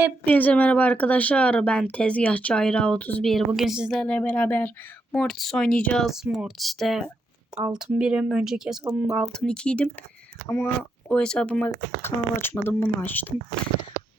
Hepinize merhaba arkadaşlar. Ben Tezgahçı Ayra 31. Bugün sizlerle beraber Mortis oynayacağız. Mortis'te altın birim. Önceki hesabımda altın 2'ydim. Ama o hesabıma kanal açmadım. Bunu açtım.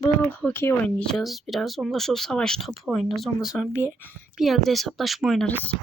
Bu hokey oynayacağız biraz. Ondan sonra savaş topu oynarız. Ondan sonra bir, bir yerde hesaplaşma oynarız.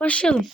Başlayalım.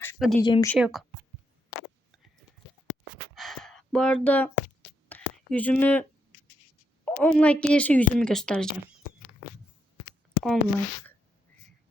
Başka diyeceğim bir şey yok. Bu arada yüzümü 10 like gelirse yüzümü göstereceğim. 10 like.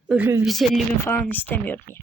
Öyle 150 bin falan istemiyorum ya.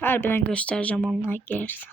Harbiden göstereceğim 10 like gelirse.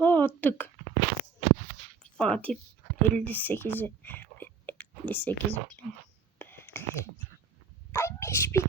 Aa attık. Fatih 58 58 Ay 5000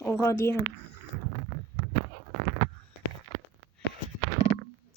Oha diyemedim.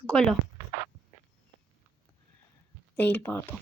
Golo. Değil pardon.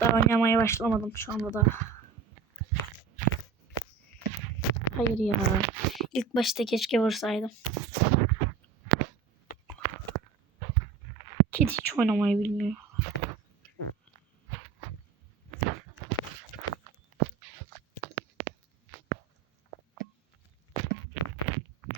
Daha oynamaya başlamadım şu anda da. Hayır ya. İlk başta keşke vursaydım. Kedi hiç oynamayı bilmiyor.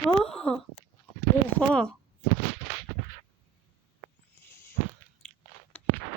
Oha. Oha.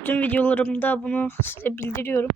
Tüm videolarımda bunu size bildiriyorum.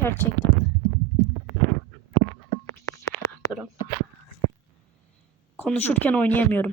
Gerçekten. Durun. Konuşurken oynayamıyorum.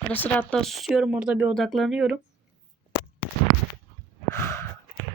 Ara sıra hatta susuyorum orada bir odaklanıyorum.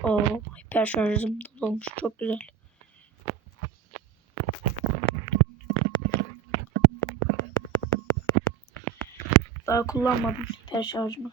Oo, hiper şarjım dolmuş çok güzel. Daha kullanmadım hiper şarjımı.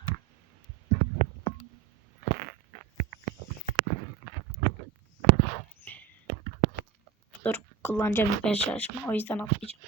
Dur kullanacağım hiper şarjımı. O yüzden atlayacağım.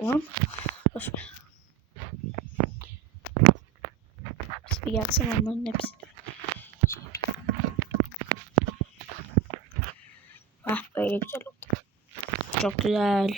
Ver. Biz bir gelsin onların hepsini. Ah böyle güzel oldu. Çok güzel.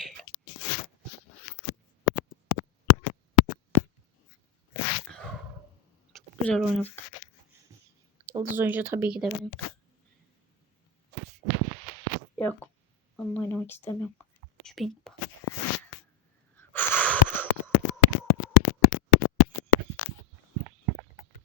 Çok güzel oynadık. Yıldız oyuncu tabii ki de benim. Yok. Onunla oynamak istemiyorum. 3000 kupa.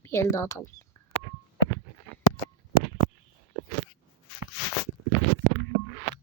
Bir el daha atalım.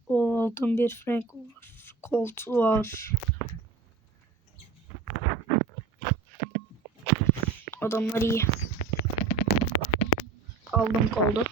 O altın bir frank var. Colt var. Adamlar iyi. Aldım koldu.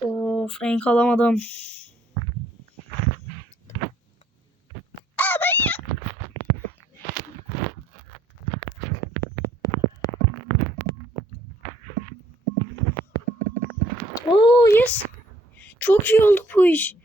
Oo Frank alamadım. Oo yes. Çok iyi oldu bu iş.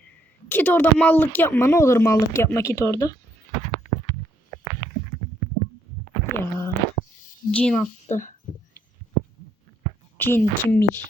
Git orada mallık yapma. Ne olur mallık yapma git orada. Ya. Cin attı. Cin kimmiş?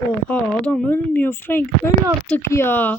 Oha adam ölmüyor Frank. Öl artık ya.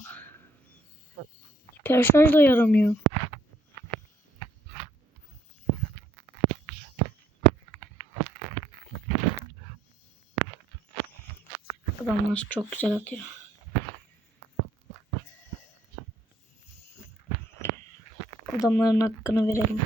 Hiperşarj da yaramıyor. Adamlar çok güzel atıyor. Adamların hakkını verelim.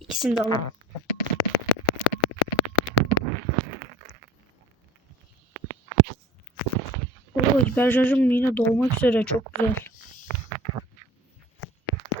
İkisini de alalım. Oo hiper şarjım yine dolmak üzere çok güzel.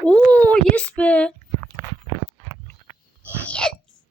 Oo yes be. Yes.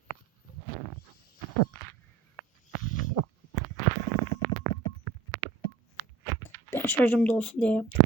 Ben şarjım dolsun diye yaptım.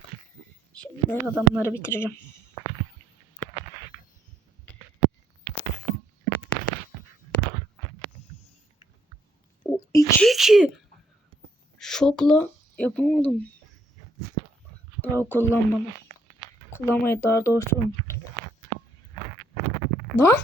Şimdi adamları bitireceğim. O 2 2. Şokla yapamadım. Daha kullanmadım. Kullanmayı daha doğrusu. Lan!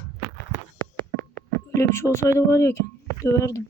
Öyle bir şey olsaydı var ya döverdim.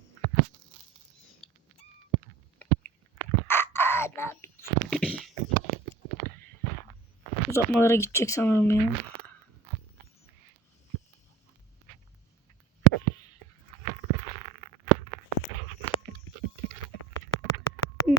Uzatmalara gidecek sanırım ya.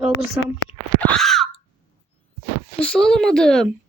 Şimdi alırsam. Nasıl alamadım?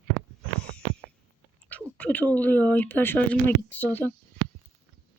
Çok kötü oldu ya. Hiper şarjım da gitti zaten.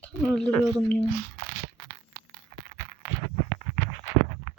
Tam öldürüyordum ya.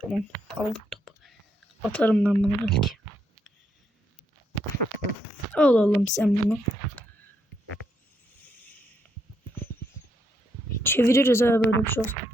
Tamam. Aldım topu. Atarım ben bunu belki. Al oğlum sen bunu. Çeviririz ha böyle bir şey olsa.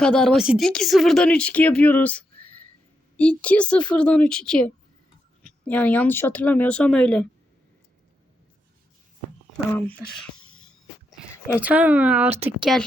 Kadar basit. 2-0'dan 3-2 yapıyoruz. 2-0'dan 3-2. Yani yanlış hatırlamıyorsam öyle. Tamamdır. Yeter mi artık gel.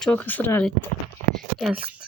Çok ısrar etti. Gelsin.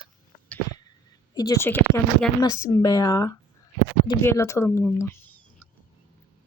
Video çekerken de gelmezsin be ya. Hadi bir el atalım bununla.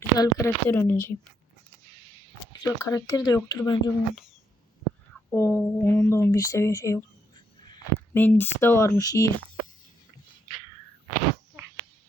Güzel bir karakter önereyim. Güzel karakteri de yoktur bence bunun. Oo, onun da 11 seviye şey yok. Mendis de varmış iyi.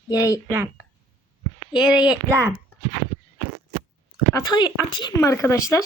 Yere git lan. Yere git lan. Atayım, atayım mı arkadaşlar?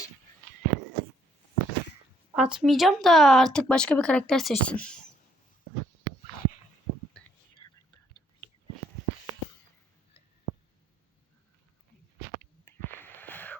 Atmayacağım da artık başka bir karakter seçsin.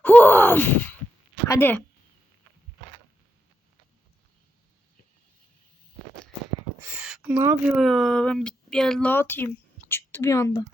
Hum. Hadi. Ne yapıyor ya? Ben bir, bir el atayım. Çıktı bir anda.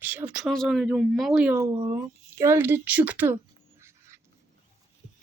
Bir şey yapacağını zannediyorum. Mal ya. valla. Geldi çıktı.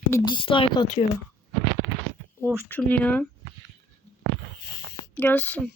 Bir dislike atıyor. Orçun ya. Gelsin.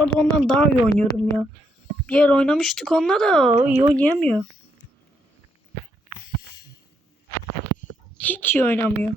Orada ondan daha iyi oynuyorum ya. Bir yer oynamıştık onunla da iyi oynayamıyor. Hiç iyi oynamıyor.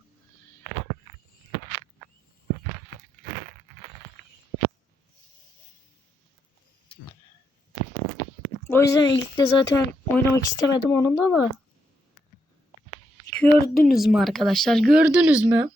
O yüzden ilk de zaten oynamak istemedim onunla da. Gördünüz mü arkadaşlar? Gördünüz mü?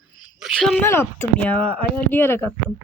Mükemmel attım ya. Ayarlayarak attım.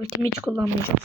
Ultimi hiç kullanmayacağım.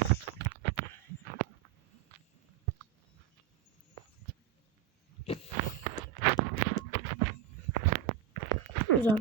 Güzel.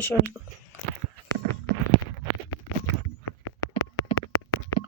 Şöyle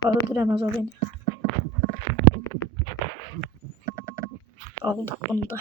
Öldüremez o beni. Aldık bunu da.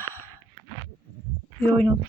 İyi oynadım.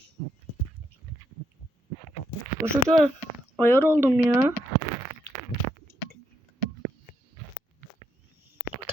Çocuğa ayar oldum ya.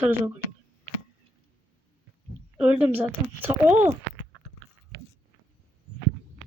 Atarız o golü. Öldüm zaten. Sa o.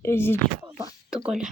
Ezici battı golü.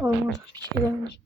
Olmadı bir şey demedim.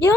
Ya.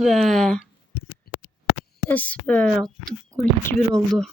Yes be. Yes be. Attık. Gol 2-1 oldu.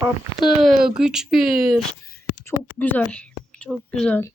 Attık. 3-1. Çok güzel. Çok güzel.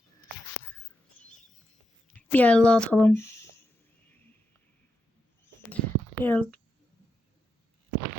Bir el atalım. Bir el.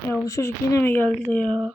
Ya bu çocuk yine mi geldi ya?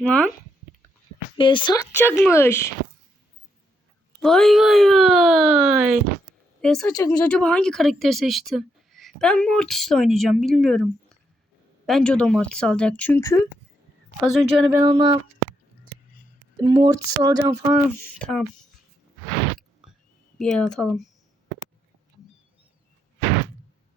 Lan. VS atacakmış. Vay vay vay. VS atacakmış. Acaba hangi karakteri seçti? Ben Mortis'le oynayacağım. Bilmiyorum. Bence o da Mortis alacak. Çünkü az önce hani ben ona Mortis alacağım falan. Tamam. Bir yere atalım.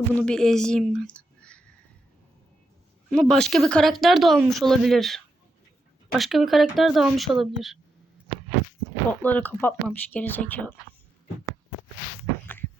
Dur Bunu bir ezeyim ben. Ama başka bir karakter de almış olabilir. Başka bir karakter de almış olabilir. Botları kapatmamış gerizekalı.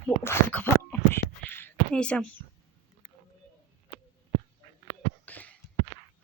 Botları kapatmamış. Neyse.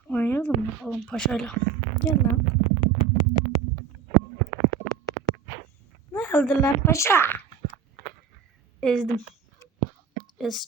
Oynayalım bakalım paşayla. Gel lan. Ne oldu lan paşa? Ezdim.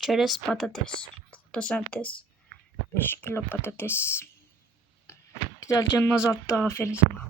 Çerez patates. Fotosentez. 5 kilo patates. Güzel canını azalttı aferin sana.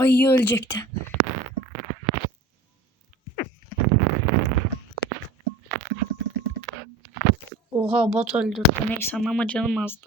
Ay ölecekti. Oha bot öldürdü. Neyse ama canım azdı.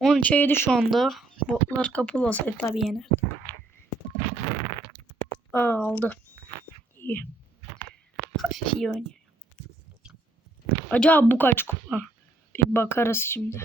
13'e 7 şu anda. Botlar kapalı olsaydı tabii yenerdi. Aa aldı. İyi. Hafif iyi oynuyor. Acaba bu kaç kupa? Bir bakarız şimdi.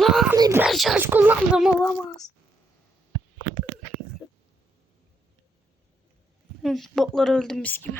Lan hiper şarj kullandım olamaz. Hı, botlar öldü mis gibi.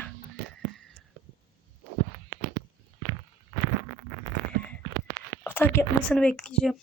Atak yapmasını bekleyeceğim.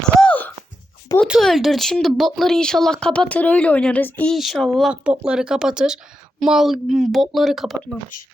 Ah! Botu öldürdü. Şimdi botları inşallah kapatır öyle oynarız. İnşallah botları kapatır. Mal botları kapatmamış.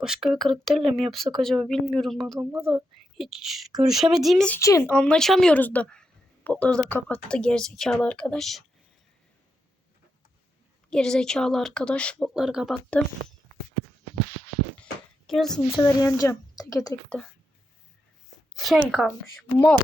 Başka bir karakterle mi yapsak acaba bilmiyorum adamla da. Hiç görüşemediğimiz için anlaşamıyoruz da. Botları da kapattı gerizekalı arkadaş. Gerizekalı arkadaş botları kapattı. Gelsin bu sefer yeneceğim. Teke tekte. Frank almış. Mal.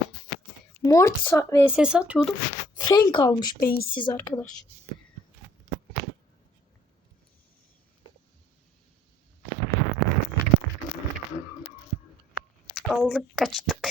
Mortis vs atıyordum. Frank almış beyinsiz arkadaş. Aldık kaçtık.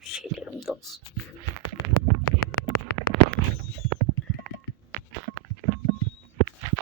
Bir şeylerim de olsun.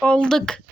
Aldık.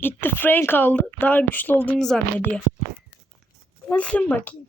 Gitti Frank aldı. Daha güçlü olduğunu zannediyor. Gelsin bakayım.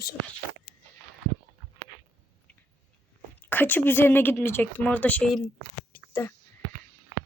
Bu sefer. Kaçıp üzerine gitmeyecektim. Orada şeyim bitti.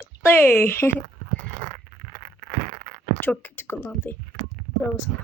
Bitti. Çok kötü kullandı. Bravo sana.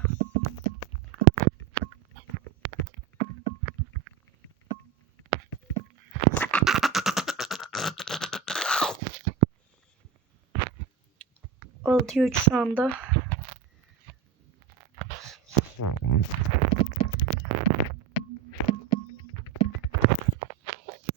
Altıya üç şu anda.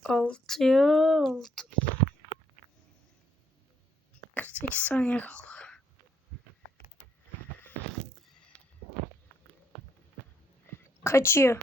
Altıya altı. 48 saniye kaldı. Kaçıyor.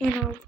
Yine aldım.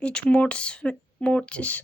Hiç Mortis, Mortis.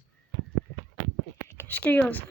Keşke gelse.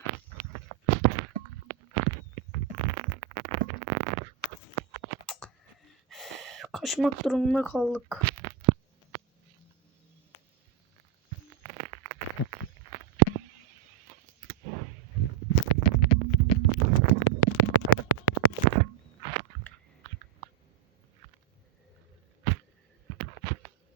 Kaçmak durumunda kaldık.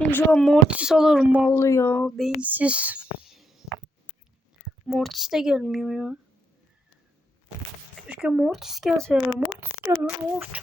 İnşallah Mortis alırım vallahi ya. Beyinsiz. Mortis de gelmiyor ya. Keşke Mortis gelse. Mortis gel lan Mortis.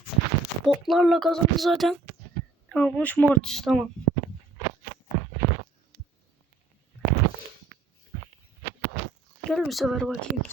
Botlarla kazandı zaten. Almış Mortis tamam. Gel bir sefer bakayım.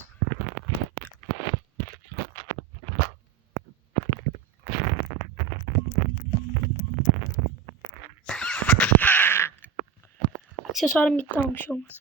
Aksesuarım bitti almış olmaz.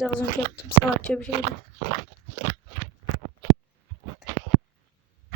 Bence az önce yaptım salakça bir şeydi.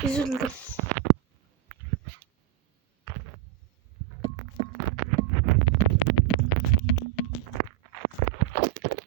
Üzüldüm.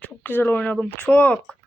Çok güzel oynadım. Çok.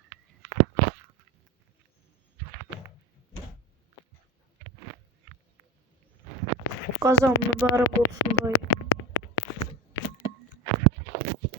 Kazan mübarek olsun dayı.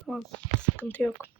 Tamam, sıkıntı yok.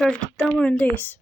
Şarj bitti ama öndeyiz.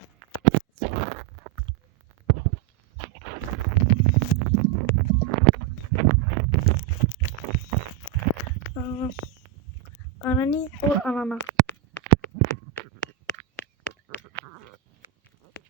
Anani or anana.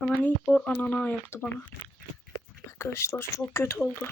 Anani or anana yaptı bana. Arkadaşlar çok kötü oldu.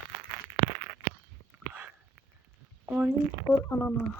Anani or anana.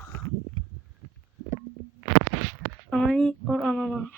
Anani or anana.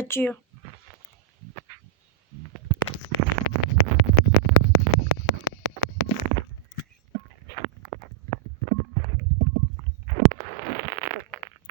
Kaçıyor.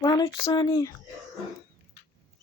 Lan 3 saniye.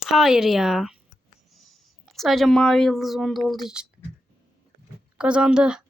Hayır ya. Sadece mavi yıldız onda olduğu için. Kazandı.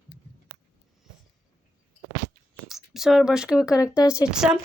Bu sefer başka bir karakter seçsem.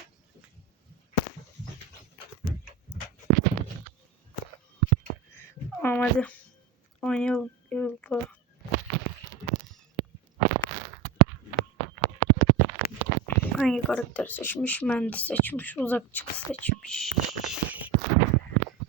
Tamam hadi. Oynayalım. Yılpa. Hangi karakter seçmiş? Mendi seçmiş. Uzakçık seçmiş.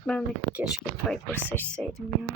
Ben de keşke Piper seçseydim ya.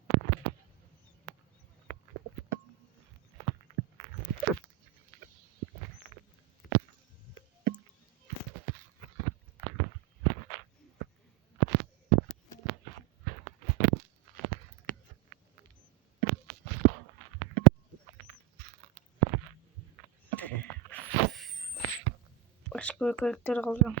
Başka bir karakter alacağım.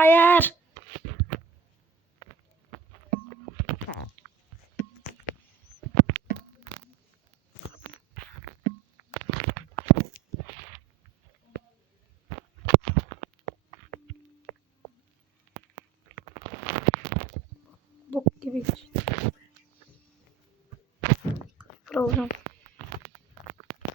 Hayır.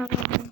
Anam.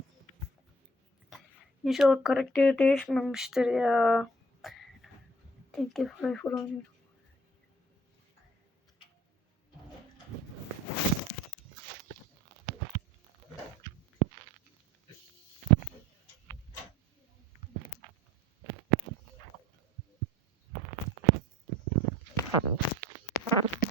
İnşallah karakteri değişmemiştir ya. Thank you for following.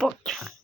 Fuck.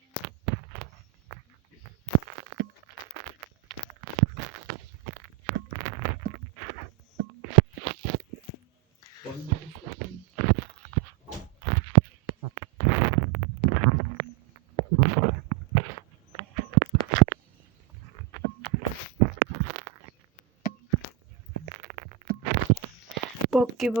Bok gibi.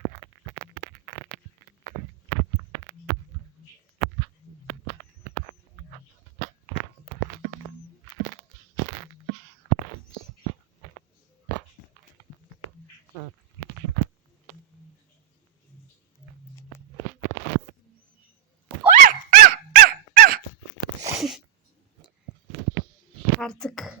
Artık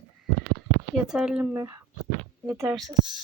yeterli mi? Yetersiz.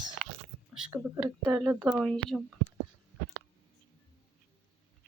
Karakterle daha oynayacağım.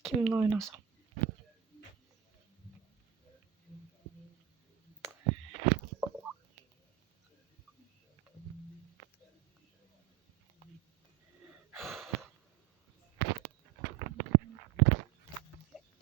Kimle oynasam?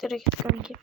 Direkt kanki.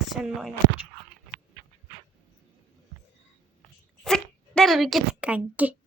Seninle oynayacağım. Siktir git kanki.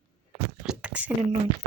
Seninle oynayacağım.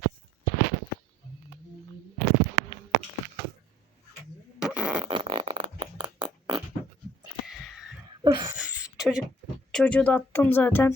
Öf, çocuk çocuğu da attım zaten.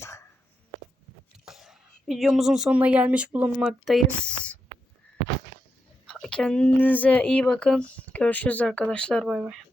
Videomuzun sonuna gelmiş bulunmaktayız. Kendinize iyi bakın. Görüşürüz arkadaşlar. Bay bay.